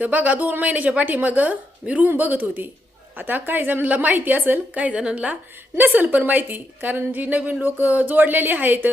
तर बघा दोन महिन्याच्या पाठीमाग मी रूम बघत होती. आता काही जणांना माहिती असेल काही जणांना नसेल पण माहिती. कारण जी नवीन लोक जोडलेली आहेत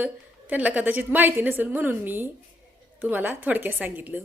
त्यांना कदाचित माहिती नसेल म्हणून मी तुम्हाला थोडक्यात सांगितलं.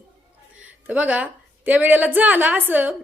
तर बघा त्या वेळेला झालं असं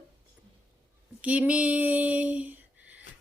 की मी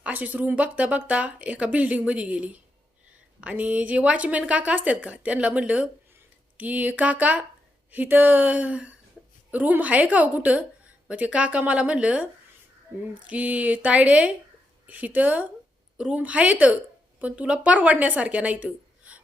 अशीच रूम बघता बघता एका बिल्डिंगमध्ये गेली. आणि जे वॉचमॅन काका असतात का त्यांना म्हणलं की काका इथं रूम आहे का हो कुठं? मग ते काका मला म्हणलं की तायडे इथं रूम आहे तर पण तुला परवडण्यासारख्या नाही तर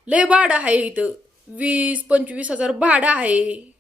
लय भाडं आहे इथं. वीस पंचवीस हजार भाडं आहे.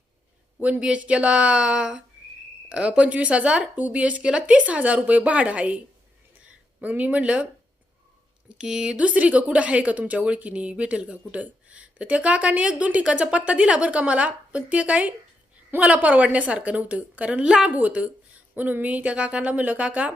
वन बी एच केला पंचवीस हजार टू बी एच केला तीस हजार रुपये भाडं आहे. मग मी म्हणलं की दुसरी का कुठं आहे का तुमच्या ओळखीने? भेटेल का कुठं? तर त्या काकाने एक दोन ठिकाणचा पत्ता दिला बरं का मला पण ते काय मला परवडण्यासारखं नव्हतं कारण लांब होतं. म्हणून मी त्या काकांना म्हणलं काका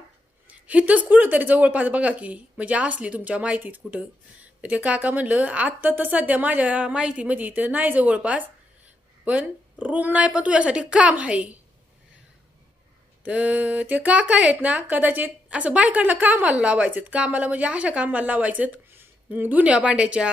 हिथंच कुठं तरी जवळपास बघा की म्हणजे असली तुमच्या माहितीत कुठं. तर ते काका म्हणलं आत्ता तर सध्या माझ्या माहितीमध्ये तर नाही जवळपास पण रूम नाही पण तुझ्यासाठी काम आहे. तर ते काका आहेत ना कदाचित असं बायकांना कामाला लावायचं कामाला म्हणजे अशा कामाला लावायचं धुन्या धुण्या भांड्याच्या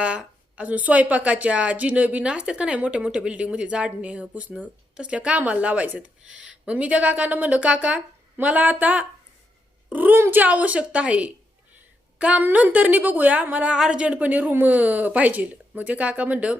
अजून स्वयंपाकाच्या जिनं बिनं असतात का नाही मोठ्या मोठ्या बिल्डिंगमध्ये जाडणे पुसणं. तसल्या कामाला लावायचं मग मी त्या काकांना म्हणलं काका मला आता रूमची आवश्यकता आहे. काम नंतरनी बघूया. मला अर्जंटपणे रूम पाहिजे. मग ते काका म्हणलं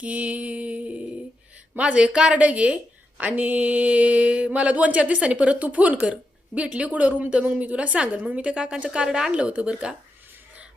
की माझं एक कार्ड घे आणि मला दोन चार दिवसांनी परत तू फोन कर. भेटली कुठं रूम तर मग मी तुला सांगेल. मग मी त्या काकांचं कार्ड आणलं होतं बरं का.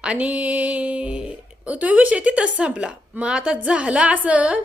आणि तो विषय तिथंच संपला. मग आता झालं असं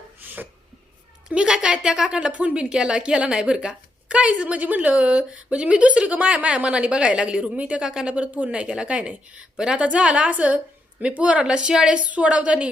मी काय काय त्या काकांना फोन बिन केला केला नाही बरं का. काहीच म्हणजे म्हणलं म्हणजे मी दुसरी का माया माया मनाने बघायला लागली रूम मी त्या काकांना परत फोन नाही केला काय नाही. पण आता झालं असं मी पोराला शाळेत सोडवताना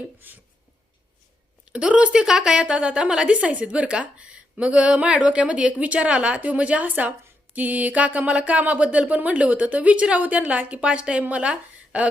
दररोज ते काका येता जाता मला दिसायचेत बरं का. मग माझ्या डोक्यामध्ये एक विचार आला तो म्हणजे असा की काका मला कामाबद्दल पण म्हणलं होतं तर विचारावं त्यांना की पाच टाईम मला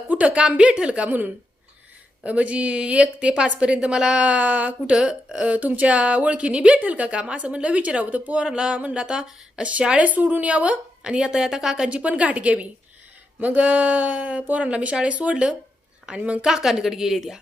कुठं काम भेटेल का म्हणून. म्हणजे एक ते पाचपर्यंत मला कुठं तुमच्या ओळखीने भेटेल का काम? असं म्हणलं विचारावं. तर पोराला म्हणलं आता शाळेत सोडून यावं आणि आता आता काकांची पण घाट घ्यावी. मग पोरांना मी शाळेत सोडलं आणि मग काकांकडे गेले त्या.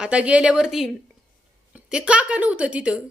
आता गेल्यावरती ते काका नव्हतं तिथं.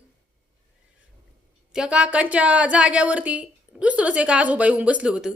त्या काकांच्या जाग्यावरती दुसरंच एक आजोबा येऊन बसलं होतं.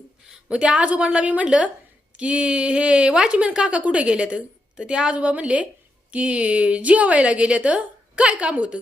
मग त्या आजोबांना मी म्हणलं की हे वॉचमॅन काका कुठे गेल्यात? तर तर ते आजोबा म्हणले की जेवायला गेले तर काय काम होतं?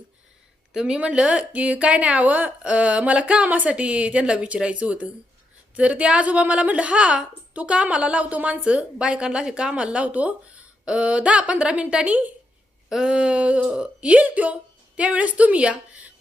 तर मी म्हणलं की काय नाही आवं मला कामासाठी त्यांना विचारायचं होतं. तर ते आजोबा मला म्हणलं हा तो कामाला लावतो माणसं बायकांना असे कामाला लावतो. दहा पंधरा मिनिटांनी येईल तो त्यावेळेस तुम्ही या.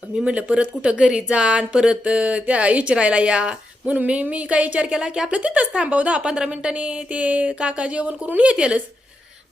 मी म्हणलं परत कुठं घरी जा आणि परत त्या विचारायला या. म्हणून मी मी काय विचार केला की आपलं तिथंच थांबावं दहा पंधरा मिनिटांनी ते काका जेवण करून येतीलच.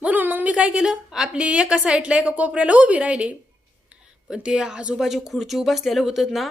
म्हणून मग मी काय केलं? आपली एका साईडला एका कोपऱ्याला उभी राहिली. पण ते आजूबाजू खुर्ची बसलेलं होतं ना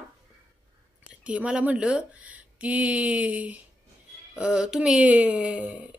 ते मला म्हणलं की तुम्ही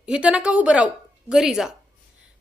इथं नका उभं राहू? घरी जा.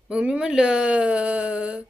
मग मी म्हणलं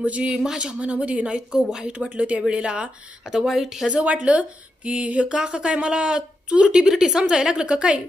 म्हणजे माझ्या मनामध्ये ना इतकं वाईट वाटलं त्या वेळेला. आता वाईट ह्याचं वाटलं की हे काका काय मला चुरटी बिरटी समजायला लागलं का काही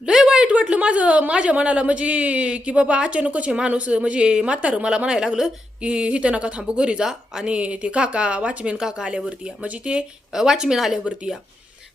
लय वाईट वाटलं माझं माझ्या मनाला म्हणजे की बाबा अचानकच हे माणूस म्हणजे म्हातारं मला म्हणायला लागलं की हिथं नका थांबू घरी जा. आणि ते काका वॉचमॅन काका आल्यावरती या. म्हणजे ते वॉचमॅन आल्यावरती या.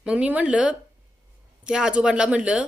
मग मी म्हणलं त्या आजोबांना म्हणलं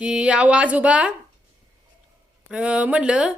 की आव आजोबा म्हणलं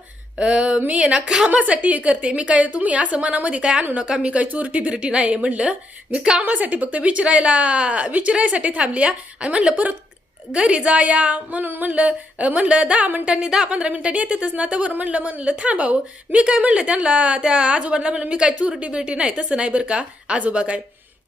मी आहे ना कामासाठी हे करते. मी काय तुम्ही असं मनामध्ये काय आणू नका. मी काय चुरटी बिरटी नाही म्हणलं मी कामासाठी फक्त विचारायला विचारायसाठी थांबली या. आणि म्हणलं परत घरी जाया म्हणून म्हणलं म्हणलं दहा मिनिटांनी दहा पंधरा मिनिटांनी येतातच ना तर म्हणलं म्हणलं थांबावं मी काय म्हणलं त्यांना त्या आजोबांना म्हणलं मी काय चुरटी बिरटी नाही तसं नाही बरं का आजोबा काय.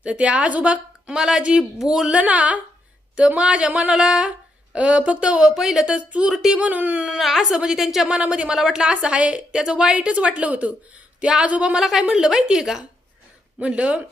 तर त्या आजोबा मला जी बोललं ना तर माझ्या मनाला फक्त पहिलं तर चुरटी म्हणून असं म्हणजे त्यांच्या मनामध्ये मला वाटलं असं आहे त्याचं वाईटच वाटलं होतं. ते आजोबा मला काय म्हणलं माहिती आहे का? म्हणलं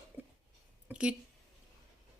की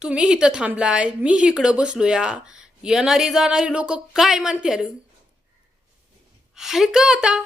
तुम्ही इथं थांबलाय मी इकडं बसलो या येणारी जाणारी लोक काय म्हणते अरे हाय का आता?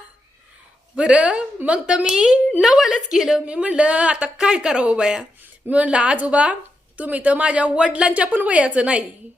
बरं मग तर मी नवलच केलं. मी म्हणलं आता काय करावं बाया? मी म्हणलं आजोबा तुम्ही तर माझ्या वडिलांच्या पण वयाचं नाही.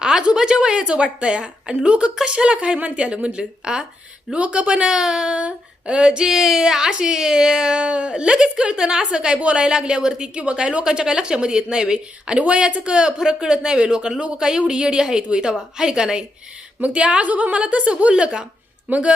आजोबाच्या वयाचं वाटतं या. आणि लोक कशाला काय म्हणते आलं म्हणलं? आ? लोक पण जे असे लगेच कळतं ना असं काय बोलायला लागल्यावरती किंवा काय लोकांच्या काय लक्षामध्ये येत नाही वे आणि वयाचं क फरक कळत नाही वे लोकांना. लोक काय एवढी येडी आहेत वय तवा आहे का नाही? मग ते आजोबा मला तसं बोललं का? मग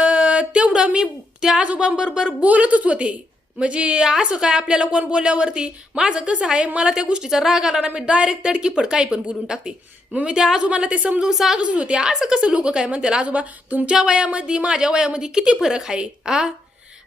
तेवढं मी त्या आजोबांबरोबर बोलतच होते. म्हणजे असं काय आपल्याला कोण बोलल्यावरती? माझं कसं आहे मला त्या गोष्टीचा राग आला ना मी डायरेक्ट तडकीफड काही पण बोलून टाकते. मग मी त्या आजोबाला ते समजून सांगत होते. असं कसं लोक काय म्हणते आजोबा तुमच्या वयामध्ये माझ्या वयामध्ये किती फरक आहे आ?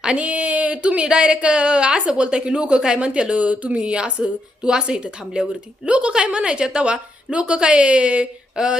आणि तुम्ही डायरेक्ट असं बोलताय की लोक काय म्हणते तुम्ही असं तू असं इथं थांबल्यावरती. लोक काय म्हणायचे तवा? लोक काय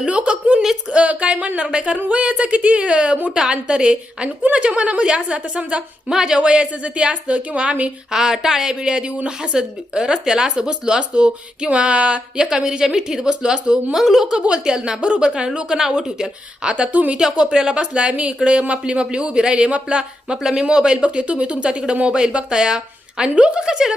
लोक कुणीच काय म्हणणार नाही. कारण वयाचं किती मोठं मोठा अंतर आहे. आणि कुणाच्या मनामध्ये असं आता समजा माझ्या वयाचं जर ते असतं किंवा आम्ही टाळ्या बिळ्या देऊन हसत रस्त्याला असं बसलो असतो किंवा एका मिरीच्या मिठीत बसलो असतो मग लोक बोलतील ना. बरोबर का लोक नावं ठेवतील. आता तुम्ही त्या कोपऱ्याला बसलाय मी इकडे मपली मपली उभी राहिली. मपला मपला मी मोबाईल बघते. तुम्ही तुमचा तिकडे मोबाईल बघताया. आणि लोक कशाला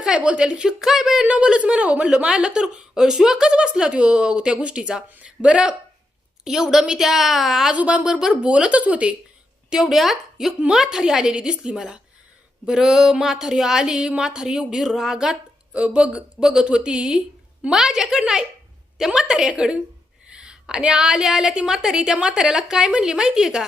काय बोलतील काय बाय नवलच म्हणावं म्हणलं. मला तर शोकच बसला त्यो त्या गोष्टीचा. बरं एवढं मी त्या आजोबांबरोबर बोलतच होते. तेवढ्यात एक माथारी आलेली दिसली मला. बरं माथारी आली माथारी एवढी रागात बग बघ बघत होती. माझ्याकडं नाही त्या म्हाताऱ्याकडं. आणि आल्या आल्या ती म्हातारी त्या म्हाताऱ्याला काय म्हणली माहिती आहे का?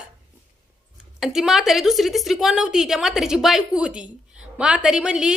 आणि ती म्हातारी दुसरी तिसरी कोण नव्हती? त्या म्हाताऱ्याची बायको होती. म्हातारी म्हणली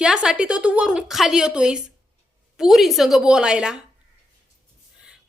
ह्यासाठी तर तू वरून खाली येतोयस पुरींसंग बोलायला.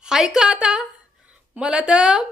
हाय का आता? मला तर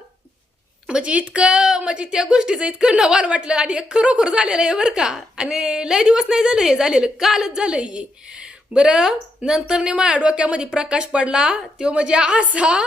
म्हणजे इतकं म्हणजे त्या गोष्टीचं इतकं नवाल वाटलं आणि हे खरोखर झालेलं आहे बरं का. आणि लय दिवस नाही झालं हे झालेलं कालच झालं हे. बरं नंतर ने माझ्या डोक्यामध्ये प्रकाश पडला तो म्हणजे असा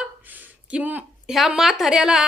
की ह्या म्हाताऱ्याला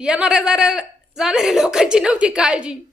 येणाऱ्या जाऱ्या जाणाऱ्या लोकांची नव्हती काळजी.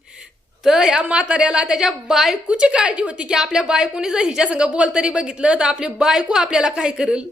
तर ह्या म्हाताऱ्याला त्याच्या बायकोची काळजी होती की आपल्या बायकोने जर हिच्या संग बोलतरी बघितलं तर आपली बायको आपल्याला काय करेल?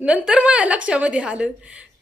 नंतर माझ्या लक्षामध्ये आलं.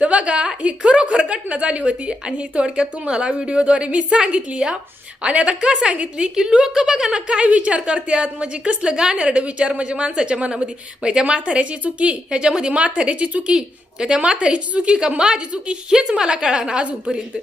तर बघा ही खरोखर घटना झाली होती आणि ही थोडक्यात तुम्हाला व्हिडिओद्वारे मी सांगितली या आणि आता का सांगितली? की लोक बघा ना काय विचार करतात. म्हणजे कसलं गाण्यारडं विचार म्हणजे माणसाच्या मनामध्ये. म्हणजे त्या म्हाताऱ्याची चुकी ह्याच्यामध्ये म्हाताऱ्याची चुकी का त्या म्हाताऱ्याची चुकी का माझी चुकी हेच मला कळा ना अजूनपर्यंत.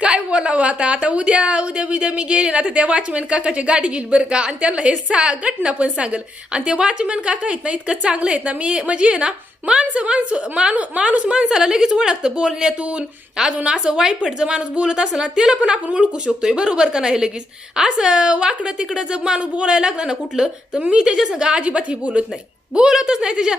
काय बोलावं आता? आता उद्या उद्या उद्या मी गेले ना तर त्या वॉचमॅन काकाची गाडी घेईल बरं का? आणि त्यांना हे सा घटना पण सांगल. आणि ते वॉचमॅन काका आहेत ना इतकं चांगलं आहेत ना मी म्हणजे आहे ना माणसं माणसं माणूस माणूस माणसाला लगेच ओळखतं बोलण्यातून. अजून असं वाईपट जर माणूस बोलत असेल ना त्याला पण आपण ओळखू शकतोय. बरोबर का नाही लगेच? असं वाकडं तिकडं जर माणूस बोलायला लागला ना कुठलं तर मी त्याच्या संग अजिबात ही बोलत नाही. बोलतच नाही त्याच्या.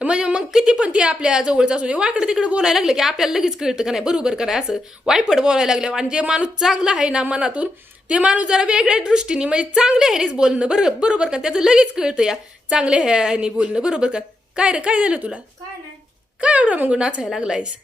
म्हणजे मग किती पण ते आपल्या जवळचं असू दे वाकडं तिकडे बोलायला लागलं की आपल्याला लगेच कळतं का नाही? बरोबर का नाही? असं वायफट बोलायला लागलं. आणि जे माणूस चांगला आहे ना मनातून ते माणूस जरा वेगळ्या दृष्टीने म्हणजे चांगले ह्यानेच बोलणं. बरं बरोबर का? त्याचं लगेच कळतं या. चांगल्या ह्याने बोलणं. बरोबर का? काय रे काय झालं तुला? काय नाही. काय एवढं मग नाचायला लागलायस?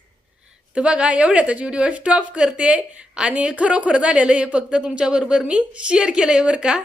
तर बघा एवढ्यातच व्हिडिओ स्टॉप करते आणि खरोखर झालेलं हे फक्त तुमच्याबरोबर मी शेअर केलंय बरं का.